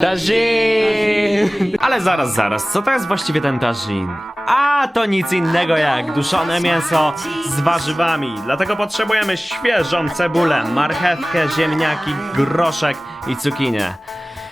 Tazin! Ale zaraz, zaraz, co to jest właściwie ten tazin? A, to nic innego jak duszone mięso z warzywami. Dlatego potrzebujemy świeżą cebulę, marchewkę, ziemniaki, groszek i cukinię.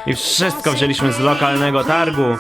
I wszystko wzięliśmy z lokalnego targu.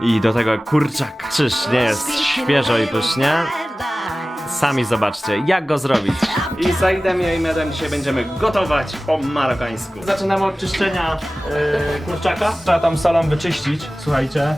I do tego kurczak. Czyż nie jest świeżo i pysznie? Sami zobaczcie, jak go zrobić. I Saidem i Medem dzisiaj będziemy gotować po marokańsku. Zaczynamy od czyszczenia yy, kurczaka. Trzeba tam solą wyczyścić, słuchajcie,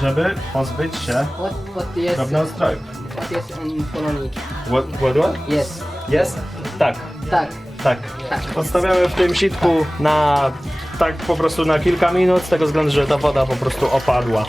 żeby pozbyć się What what yes drobnoustrojów. what yes in Polonii? What, what, what? Yes. Jest? Tak, Tak. tak. Tak. Odstawiamy w tym sitku na tak po prostu na kilka minut, z tego względu, że ta woda po prostu opadła.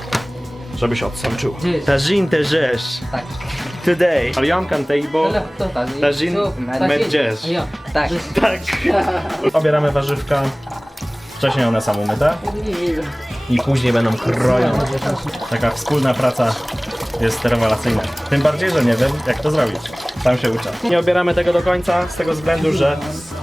Żeby się odsączył. Yes. Tazin teżesz. Tak. Today. Alyam kan table. Ale to tak. Tak. Tak. Obieramy warzywka. Wcześniej one są umyte i później będą krojone. Taka wspólna praca jest rewelacyjna. Tym bardziej, że nie wiem jak to zrobić. Sam się uczę. Nie obieramy tego do końca z tego względu, że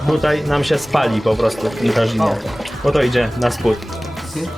tutaj nam się spali po prostu w tym tazinie. Bo to idzie na spód.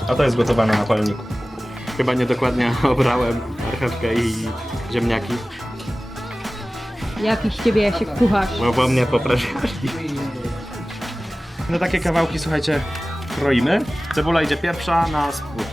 A to jest gotowane na palniku. Chyba niedokładnie obrałem marchewkę i ziemniaki. Jaki z ciebie się kucharz. No bo mnie poprawiali. No takie kawałki, słuchajcie, kroimy. Cebula idzie pierwsza na spód.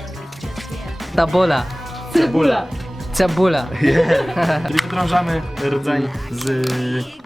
Tabula. Cebula. Cebula. Czyli wytrążamy rdzeń z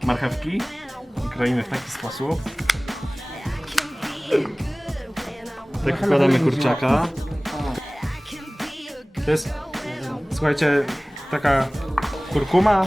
marchewki i kroimy w taki sposób. Tak wkładamy kurczaka. To jest, słuchajcie, taka kurkuma,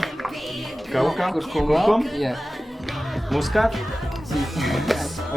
gałka, kurkum, Yeah. muskat.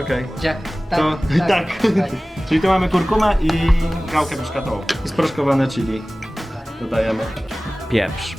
Okej. Jack. Tak. To tak. Czyli tu mamy kurkumę i gałkę muszkatową. I sproszkowane chili. Dodajemy pieprz.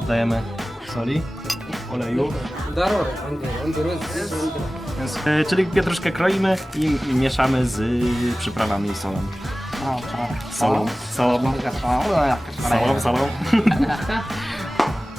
Dodajemy soli, oleju. Więc, e, czyli pietruszkę kroimy i, i mieszamy z przyprawami i solą. Solą, solą, solą, solą.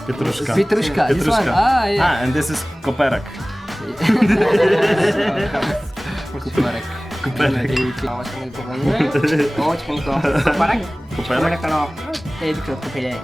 Pietruszka. Pietruszka, this one. Ah, yeah. Ah, and this is koperek. Kuperek. Kuperek. Awas kami kuperek. Awas kami to. Kuperek. Kuperek. ano. Eh, dito kuperek.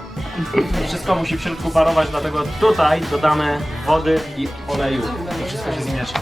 Wszystko musi w środku parować, dlatego tutaj dodamy wody i oleju. To wszystko się zmiesza.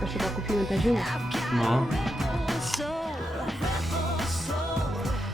To chyba kupimy te ziół. No.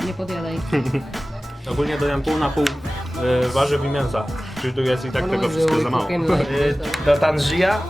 Nie podjadaj. Ogólnie dodam pół na pół y, warzyw i mięsa. Czyli tu jest i tak tego wszystko za mało. Y, do tangia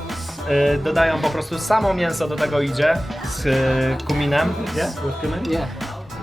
y, dodają po prostu samo mięso do tego idzie z y, kuminem. Nie? With cumin? Yeah.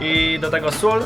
I do tego sól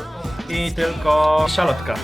i tylko szalotka.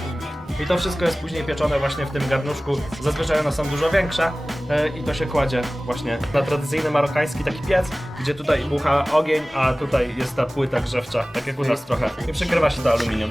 I to wszystko jest później pieczone właśnie w tym garnuszku. Zazwyczaj one są dużo większe e, i to się kładzie właśnie na tradycyjny marokański taki piec, gdzie tutaj bucha ogień, a tutaj jest ta płyta grzewcza, tak jak u nas trochę. I przykrywa się to aluminium.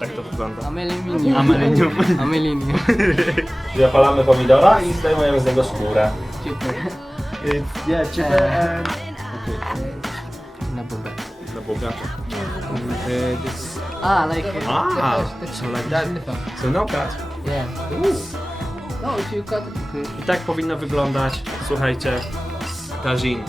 Tak to wygląda. Amelinium. Amelinium. Amelinium. Zapalamy pomidora i zdejmujemy z niego skórę. Super. Yeah, chipper and... Na bubę. Na bogacza. Ah, like. Ah, the- so like that. So no cut. Yeah. No, if you cut it. I tak powinno wyglądać, słuchajcie, tagine.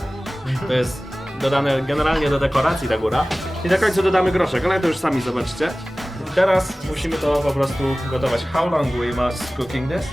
To jest dodane generalnie do dekoracji ta góra. I na końcu dodamy groszek, ale to już sami zobaczcie. Teraz musimy to po prostu gotować. How long we must cooking this?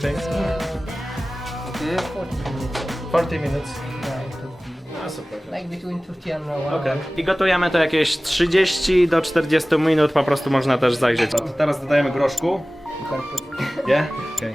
Think? Okay, 40 minutes. 40 minutes. Yeah, it took- A super. Like between 50 and one Okay. I gotujemy to jakieś 30 do 40 minut, po prostu można też zajrzeć. Teraz dodajemy groszku. Yeah? Okay.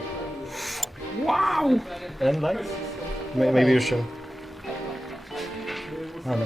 Wow! And like? May- Maybe you should. A, dobra.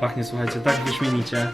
Pachnie, słuchajcie, tak wyśmienicie.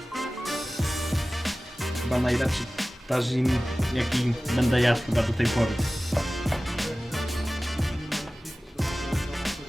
Chyba najlepszy tażin, jaki będę jadł chyba do tej pory.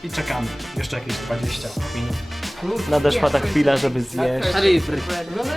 I czekamy. Jeszcze jakieś 20 minut. Nadeszła ta chwila, żeby zjeść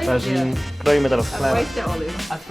tażin. Kroimy teraz chleb.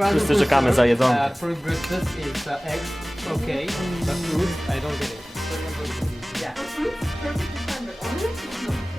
Wszyscy czekamy za jedzonkiem. Uh, fruit breakfast is uh, eggs. Okay, but fruit, I don't get it.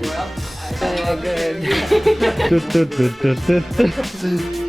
Well, uh, I w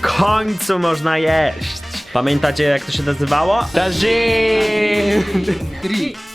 końcu można jeść. Pamiętacie jak to się nazywało?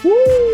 Woo!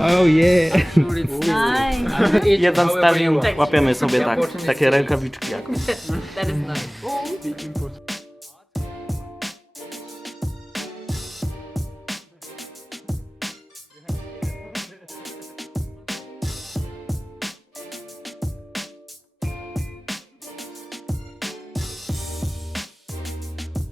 Oh yeah. Jeden z tarzin łapiemy sobie tak, takie rękawiczki jak That is nice.